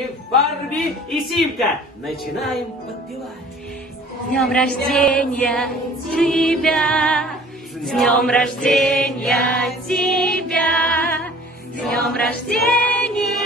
рождения, Барби и Симка. Начинаем подпевать. С днем рождения тебя, с днем рождения тебя, с днем рождения,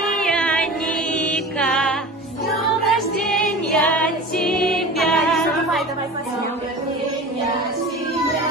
Ника, с днем рождения тебя. Давай, давай, давай. С днем рождения тебя,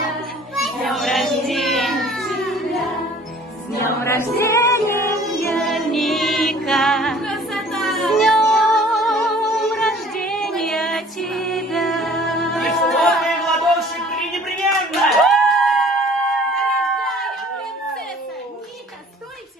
с днем рождения тебя, с днем рождения,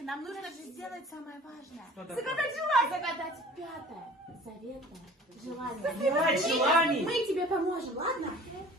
Нам нужно же сделать самое важное. Загадать желание! Загадать пятое. Заветное желание. Загадать желание? Мы тебе поможем, ладно?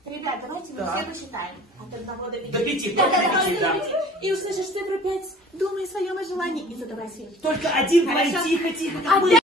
Ребят, давайте мы все посчитаем. От одного до пяти. До пяти, до пяти, да. И услышишь цифру пять. Думай о своем желании и задавай себе. Только один Хорошо. тихо, тихо.